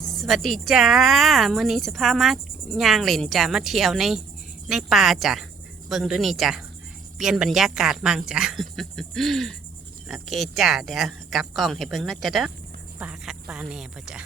สวัสดีจ้ามื้อนี้จะพามาย่างเล่นจ้ามาเที่ยวในในป่าจ้ะเบิ่งดูนี่จ้ะเปลี่ยนบรรยากาศมั่งจ้ะโอเคจ้าเดี๋ยวกลับกล้องให้เบิ่งนะจ๊ะเด้อป่าคักป่าแหน่ป่ะจ้ะ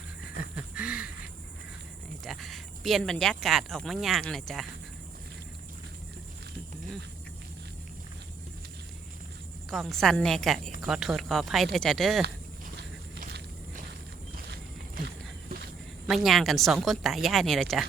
นี่จ้ะเปลี่ยนบรรยากาศออกมาย่างนะจ้ะอื้อกล้องสั้นแน่กะขอโทษขออภัยด้วยจ้ะเด้อ มาย่างกันสองคนตายายนี่แหละจ้ะ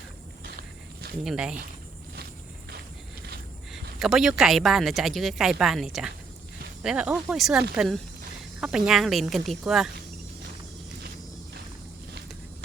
เป็นยังไงก็บ่อยู่ไกลบ้านนะจ้ะอยู่ใกล้ๆบ้านนี่จ้ะเลยว่าโอ้ยส่วนเพิ่นเข้าไปย่างเล่นกันดีกว่า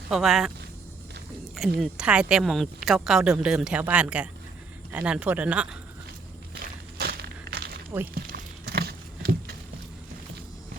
เพราะว่าทายแต่มองเก่าๆเดิมๆแถวบ้านกะอันนั้นพดเนาะอุ้ย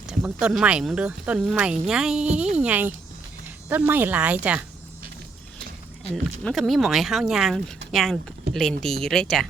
จะเบิ่งต้นใหม่มึงดูต้นใหม่ใหญ่ใหญ่ ต้นไม้หลายจ้ะมันก็มีหมองให้เฮายางยางเลนดีอยู่เลยจ้ะ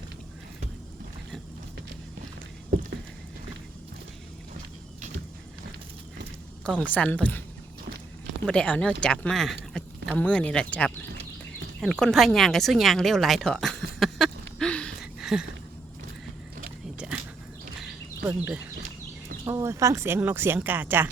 กล้องสันบ่บ่ได้เอาแนวจับมาเอาเมือนี่แหละจับอันคนพายางก็สู้ยางเร็วหลายเถอะจ้ะเบิ่งเด้อโอ้ยฟังเสียงนกเสียงกาจ้ะ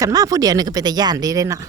กันมาผู้เดียวนี่ก็เป็นแต่ย่านดีเลยเนาะ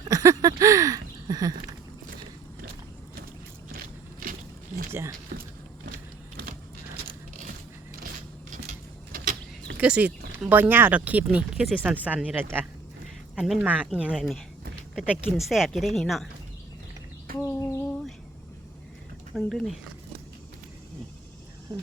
นี่จ้ะคือสิบอยาวดอกคลิปนี่คือสิสันๆนี่แหละจ้ะอันแม่นมากอีหยังไรนี่เป็นแต่กินแซ่บอยู่ได้นี่เนาะโอ้ยเบิ่งด้วยนี่อืม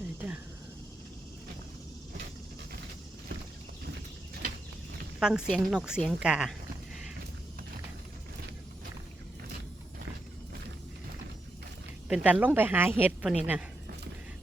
นี่จ้ะ ฟังเสียงนกเสียงกา เป็นตันลงไปหาเห็ดปะนี่นะ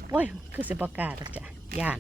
โอ้ย คือสิบกาดจ้ะย่าน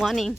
morning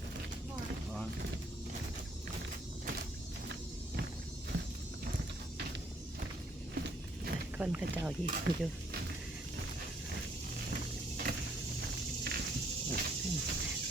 คนก็เจ้าอีกอยู่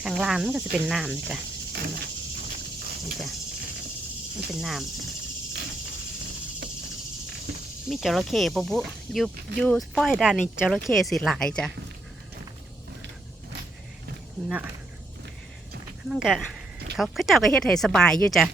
ข้างล่างมันก็จะเป็นน้ำนะจ๊ะนี่จ้ะมันเป็นน้ำมีจระเข้ปะบุอยู่อยู่ป้อยด้านนี้จระเข้สิหลายจ้ะเนาะมันก็เขาเขาเจ้าก็เฮ็ดให้สบายอยู่จ้ะ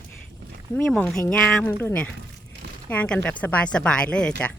มีมองให้ย่างมึงด้วยเนี่ยย่างกันแบบสบายๆเลยจ้ะ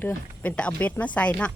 เด้อเป็นแต่เอาเบ็ดมาใส่เนาะ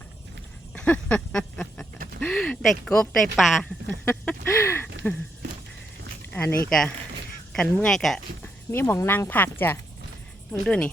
ได้กบได้ปลา อันนี้ก็กันเมื่อยก็มีหมองนั่งพักจ้ะมึงดูนี่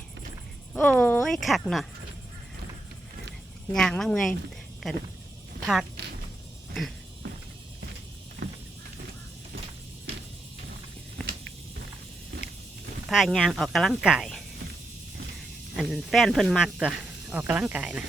โอ้ยคักเนาะยางมากเมื่อยกันพักพายางออกกำลังกาย อันแฟนเพิ่นมักก็ ออกกำลังกายนะ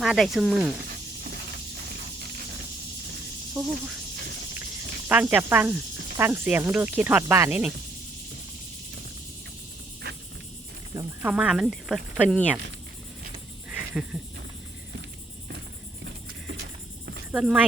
มาได้สมือฟังจะฟังฟังเสียงมันดูคิดฮอดบ้านนี่นี่เข้ามามันเพิ่นเพิ่นเงียบต้นไม้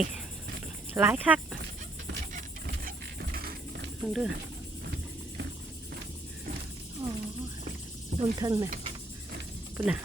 หลายคักมึงดู ลงเทิงนะปุ่นน่ะ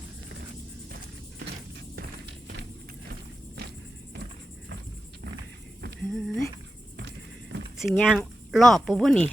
สิย่างรอบปุ๊บนี่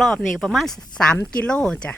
รอบนี่ประมาณสามกิโลจ้ะ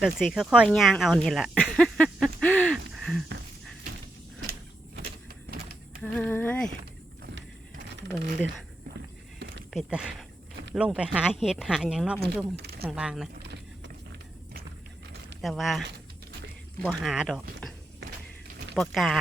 ก็สิค่อยๆย่างเอานี่แหละเฮ้ยบิ่งเดือ ไปแต่ลงไปหาเห็ดหาอย่างนอกมึงดูทางบางนะแต่ว่าบ่หาดอกบ่กล้า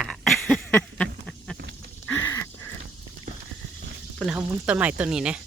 ปุ่นเอามึงต้นใหม่ต้นนี้เนี่ย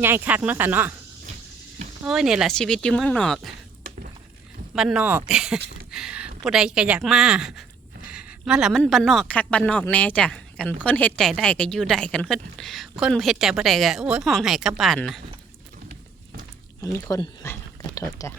ใหญ่คักเนาะค่ะเนาะโอ้ยเนี่ยแหละชีวิตอยู่เมืองนอกบ้านนอก ผู้ใดก็อยากมา มาแล้วมันบ้านนอกคักบ้านนอกแน่จ้ะ กันคนเฮ็ดใจได้ก็อยู่ได้กันคนคนเฮ็ดใจบ่ได้ก็โอ้ยห้องไห้กลับบ้านนะมีคนขอโทษจ้ะ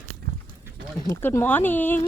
Good morning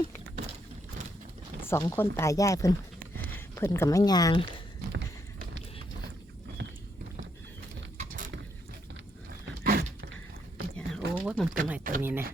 สองคนตายยายเพิ่นเพิ่นกับแม่ยางโอ้ยมันต้นไม้ตัวนี้นะ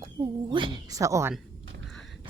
โอ้ยสะอ่อน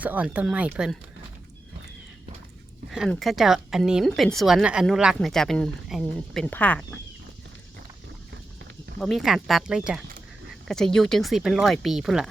สะอ่อนต้นไม้เพิ่น อันข้าเจ้าอันนี้มันเป็นสวนอนุรักษ์นะจ้ะเป็นอันเป็นภาคบ่มีการตัดเลยจ้ะก็จะอยู่จังสี่เป็นร้อยปีพุ่นละ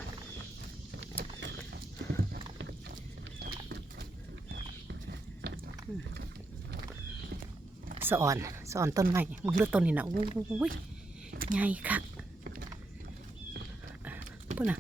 สะอ่อนสอนต้นไม้มึงเลือกต้นนี้นะโอ้ยใหญ่คักพุ่นน่ะ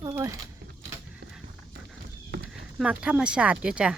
โอ้ย มักธรรมชาติอยู่จ้ะ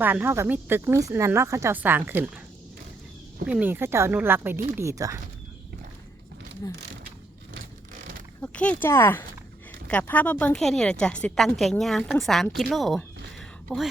บ้านเฮากับมีตึกมีนั่นเนาะเขาเจ้าสร้างขึ้นอยู่นี่เขาเจ้าอนุรักษ์ไปดีดีๆจ้ะโอเคจ้ะกับภาพมาเบิ่งแค่นี้แหละจ้ะสิตั้งใจยางตั้งสามกิโลโอ้ย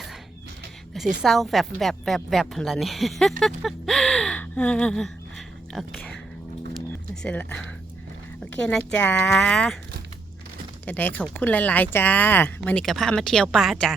ก็สิเศร้าแบบแบบแบบแบบพันละนี่โอเคเสร็จละโอเคนะจ๊ะ ก็ได้ขอบคุณหลายๆจ้ามันนี่กับพามาเที่ยวป่าจ้ะ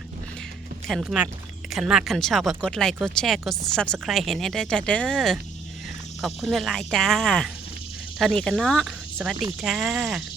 ขันมากขันมากขันชอบก็กดไลค์กดแชร์กด subscribe ให้แน่ด้จ้าเด้อขอบคุณหลายๆจ้าเท่านี้กันเนาะสวัสดีจ้า